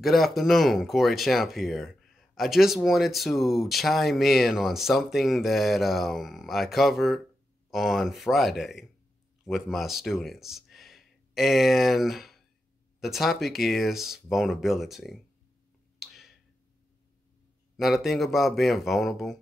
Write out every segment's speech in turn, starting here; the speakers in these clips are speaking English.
Good afternoon, Corey Champ here. I just wanted to chime in on something that um, I covered on Friday with my students. And the topic is vulnerability. Now, the thing about being vulnerable,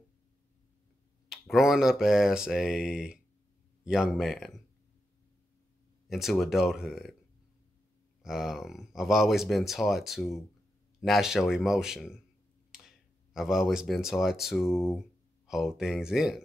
growing up as a young man into adulthood, um, I've always been taught to not show emotion. I've always been taught to hold things in.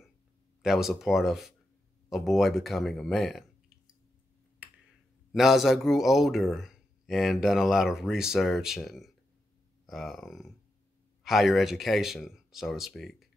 That was a part of a boy becoming a man. Now, as I grew older and done a lot of research and um, higher education, so to speak,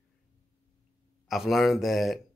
I've learned that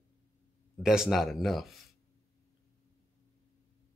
that's not enough.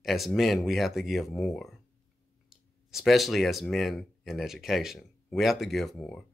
As men, we have to give more especially as men in education. We have to give more.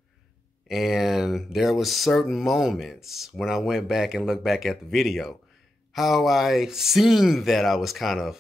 And there was certain moments when I went back and looked back at the video, how I seen that I was kind of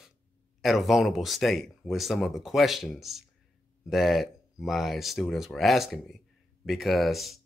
at a vulnerable state with some of the questions that my students were asking me because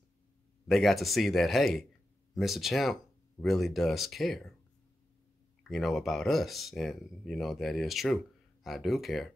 they got to see that, hey, Mr. Champ really does care, you know, about us. And, you know, that is true. I do care.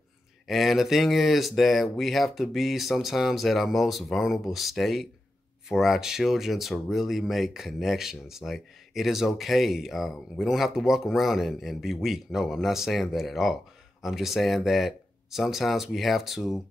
And the thing is that we have to be sometimes at our most vulnerable state for our children to really make connections. Like it is okay. Um, we don't have to walk around and, and be weak. No, I'm not saying that at all. I'm just saying that sometimes we have to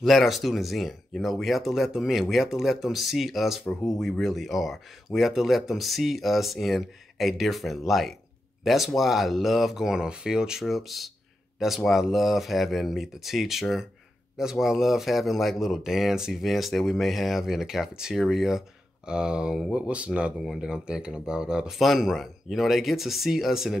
let our students in. You know, we have to let them in. We have to let them see us for who we really are. We have to let them see us in a different light. That's why I love going on field trips. That's why I love having Meet the Teacher. That's why I love having like little dance events that we may have in the cafeteria. Um, what, what's another one that I'm thinking about? Uh, the fun run. You know, they get to see us in a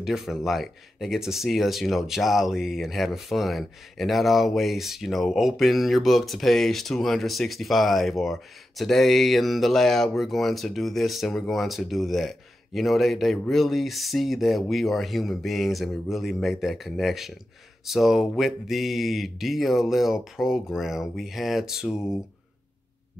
different light. They get to see us, you know, jolly and having fun and not always, you know, open your book to page 265 or today in the lab, we're going to do this and we're going to do that. You know, they, they really see that we are human beings and we really make that connection. So with the DLL program, we had to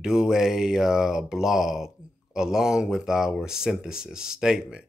do a uh, blog along with our synthesis statement.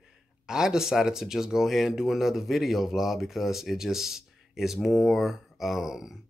I decided to just go ahead and do another video vlog because it just is more um,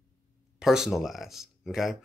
personalized. Okay.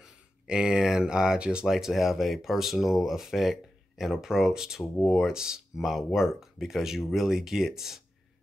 And I just like to have a personal effect and approach towards my work because you really get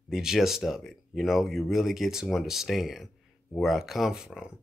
the gist of it. You know, you really get to understand where I come from.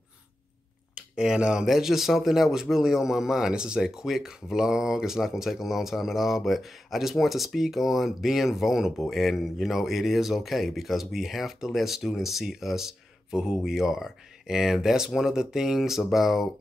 And um, that's just something that was really on my mind. This is a quick vlog. It's not going to take a long time at all, but I just want to speak on being vulnerable. And, you know, it is okay because we have to let students see us for who we are. And that's one of the things about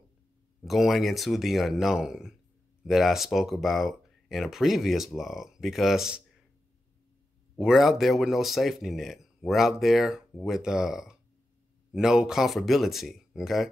going into the unknown that I spoke about in a previous vlog because we're out there with no safety net. We're out there with uh, no comfortability, okay?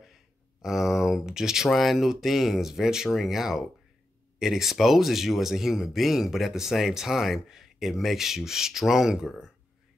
Um, just trying new things, venturing out. It exposes you as a human being, but at the same time, it makes you stronger.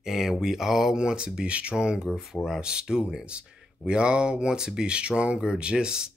And we all want to be stronger for our students. We all want to be stronger just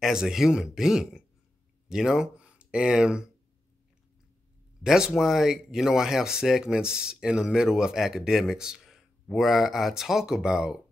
as a human being, you know? And that's why, you know, I have segments in the middle of academics where I, I talk about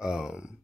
um,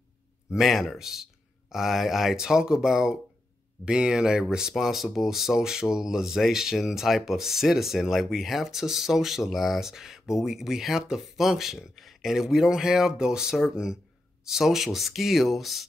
manners. I, I talk about being a responsible socialization type of citizen. Like we have to socialize, but we, we have to function. And if we don't have those certain social skills,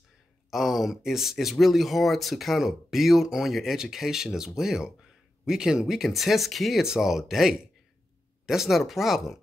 um, it's, it's really hard to kind of build on your education as well. We can we can test kids all day. That's not a problem.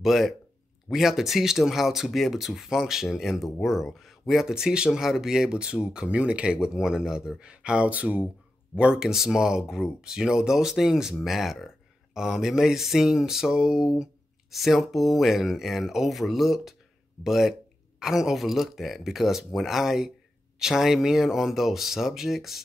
But we have to teach them how to be able to function in the world. We have to teach them how to be able to communicate with one another, how to work in small groups. You know, those things matter. Um, it may seem so simple and, and overlooked, but I don't overlook that because when I chime in on those subjects,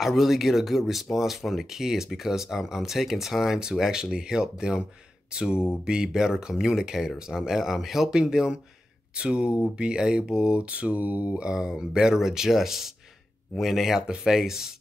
I really get a good response from the kids because I'm, I'm taking time to actually help them to be better communicators. I'm, I'm helping them to be able to um, better adjust when they have to face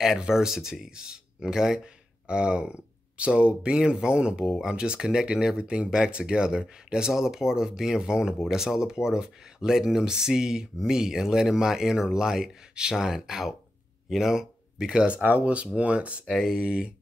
adversities. Okay. Um, so being vulnerable, I'm just connecting everything back together. That's all a part of being vulnerable. That's all a part of letting them see me and letting my inner light shine out, you know? Because I was once a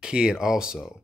kid also.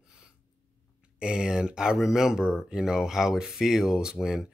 And I remember, you know, how it feels when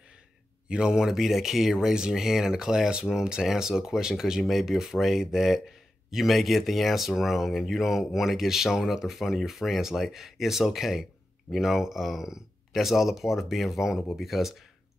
you don't want to be that kid raising your hand in the classroom to answer a question because you may be afraid that you may get the answer wrong and you don't want to get shown up in front of your friends. Like, it's okay. You know, um, that's all a part of being vulnerable because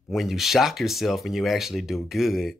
when you shock yourself and you actually do good,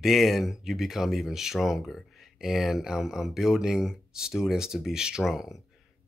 then you become even stronger. And um, I'm building students to be strong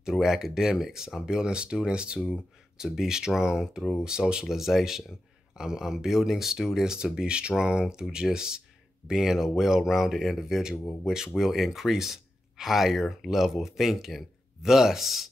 through academics. I'm building students to to be strong through socialization. I'm, I'm building students to be strong through just being a well-rounded individual, which will increase higher level thinking. Thus,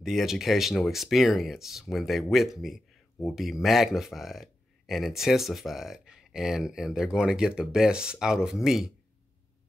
the educational experience when they with me will be magnified and intensified and and they're going to get the best out of me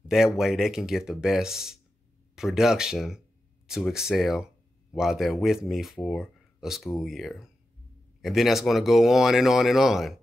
that way they can get the best production to excel while they're with me for a school year and then that's going to go on and on and on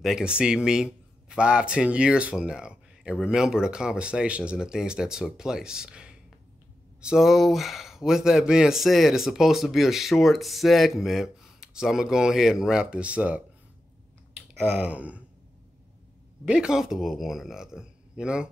they can see me five, ten years from now and remember the conversations and the things that took place. So, with that being said, it's supposed to be a short segment, so I'm gonna go ahead and wrap this up. Um, be comfortable with one another, you know?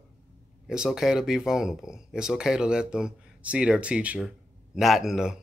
It's okay to be vulnerable. It's okay to let them see their teacher not in a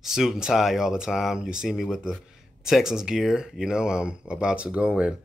suit and tie all the time. You see me with the Texans gear, you know, I'm about to go and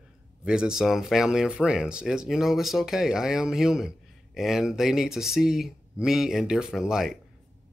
visit some family and friends. It's, you know, it's okay. I am human. And they need to see me in different light.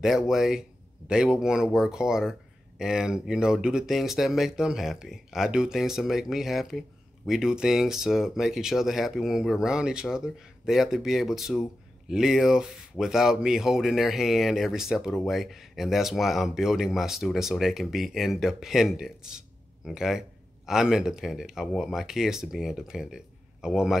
That way, they will want to work harder and, you know, do the things that make them happy. I do things to make me happy. We do things to make each other happy when we're around each other. They have to be able to live without me holding their hand every step of the way. And that's why I'm building my students so they can be independent. Okay? I'm independent. I want my kids to be independent. I want my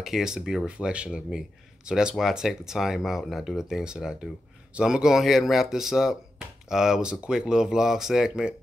kids to be a reflection of me. So that's why I take the time out and I do the things that I do. So I'm going to go ahead and wrap this up. Uh, it was a quick little vlog segment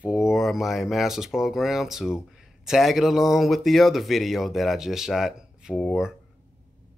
for my master's program to tag it along with the other video that I just shot for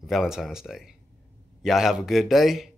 Valentine's Day. Y'all have a good day.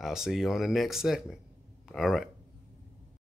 I'll see you on the next segment. All right.